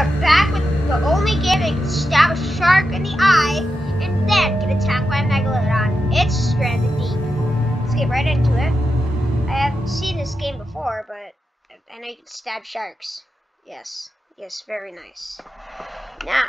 are back with the only game that can stab a shark in the eye and then get attacked by a megalodon. It's Stranded Deep. Let's get right into it. I haven't seen this game before, but and I know you can stab sharks. Yes, yes, very nice. Now,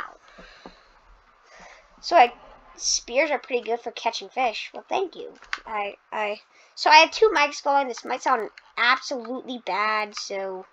so I spears are pretty good for catching fish. Well, thank you. I I so I have two mics going. This might sound absolutely bad, so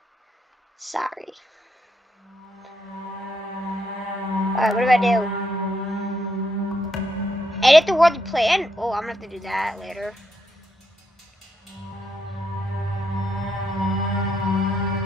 sorry. Alright, what do I do? Edit the world in? Oh, I'm gonna have to do that later.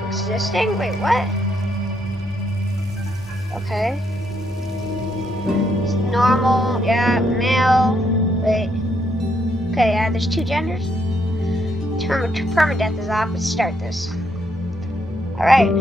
Existing? Wait, what? Okay. It's normal, yeah, male. Wait. Okay, yeah, there's two genders. Term permadeath is off. Let's start this. Alright.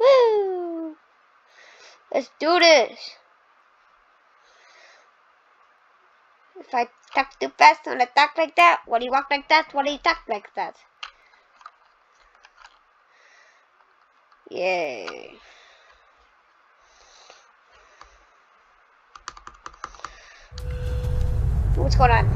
Woo! Let's do this! If I talk too fast I talk like that, when you walk like that, when you talk like that. Yay. What's going on?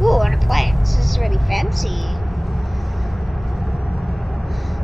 Ooh, on a plane. This is really fancy.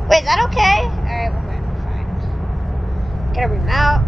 Wait, is that okay? Alright, we're fine. Get a remote. Ah!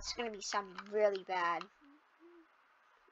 It's gonna be something really bad.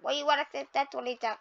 What do you want to think? That's what it's uh,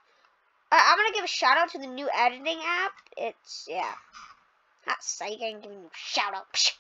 I'm gonna give a shout out to the new editing app. It's yeah, not psyching, giving you shout out.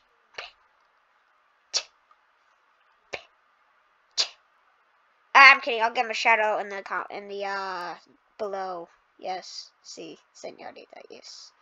I'm kidding. I'll give him a shout out in the in the uh below. Yes, see, senorita. Yes.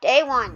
Day one.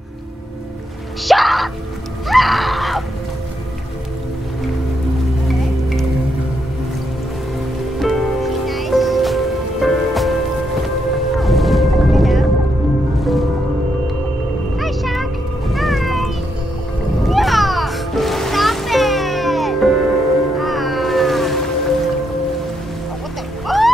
Shut up!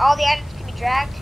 All the items can be dragged.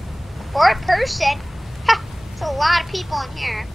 For a person. Ha! It's a lot of people in here.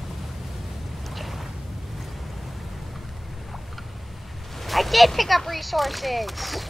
I did pick up resources.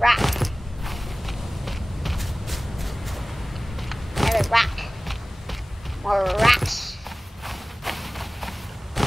Rock. Another rock. More rocks.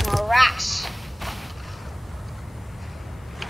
More rocks.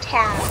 Tab.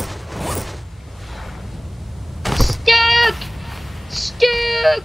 Stuck! Stuck!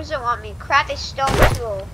Does it want me? Craft a stone tool.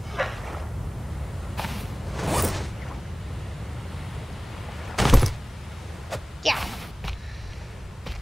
Yeah.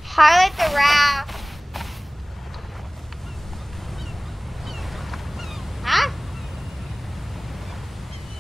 Highlight the raft. Huh?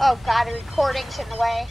Oh god, the recording's in the way.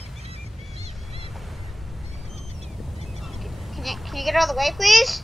Can you, can you get out of the way, please?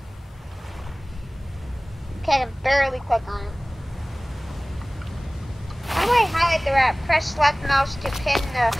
Okay, I can barely click on it. How do I highlight the raft? Press left mouse to pin the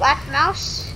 left mouse.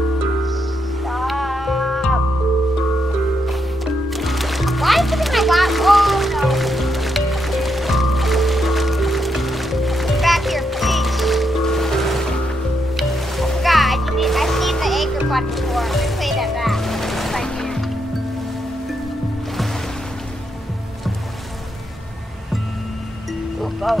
Boat.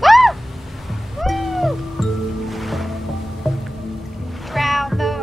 Woo! Woo! The.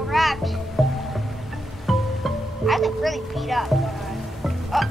I look really beat up. Oh,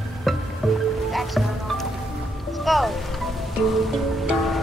that's not normal. Let's go.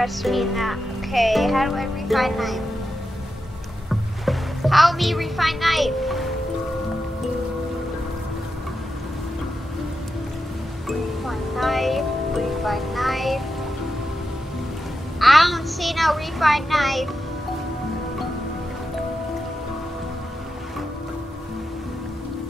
Recipe in that. Okay, how do I refine knife? How me refine knife? Refine knife, refine knife. I don't see no refine knife.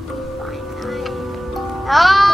Refined knife. Oh,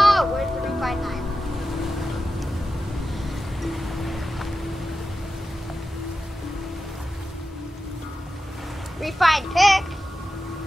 refined pick,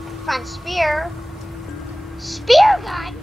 refined spear, spear gun.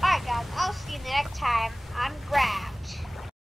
Alright guys, I'll see you next time. I'm Brad.